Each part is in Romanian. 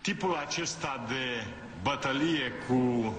Tipul acesta de bătălie cu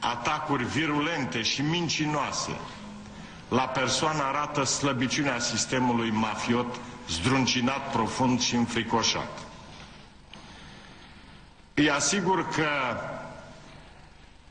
atacuri virulente și mincinoase la persoană arată slăbiciunea sistemului mafiot zdruncinat profund și înfricoșat. Îi asigur că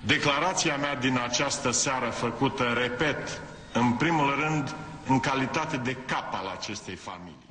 declarația mea din această seară făcută, repet, în primul rând, în calitate de cap al acestei familii.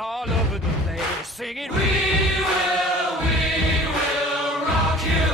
All over the place, singing, We will, we will rock you.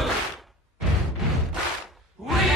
We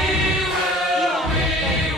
will, we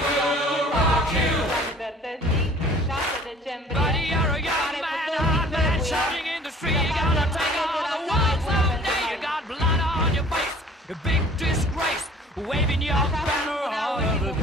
will rock you. Libertății, 6 decembrie. Buddy, you're a young man, hot man, shouting in the street. You're facă gonna take facă all the world someday. You got blood on your face, a big disgrace, waving your banner all over ultimul the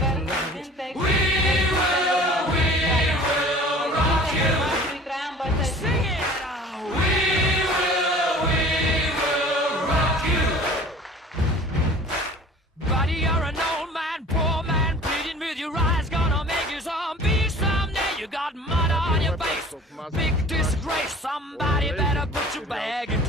big disgrace. Somebody better put your bag into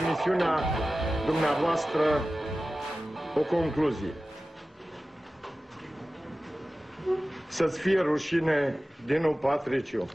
cu permisiunea dumneavoastră o concluzie. Să-ți fie rușine, Dinu Patriciu,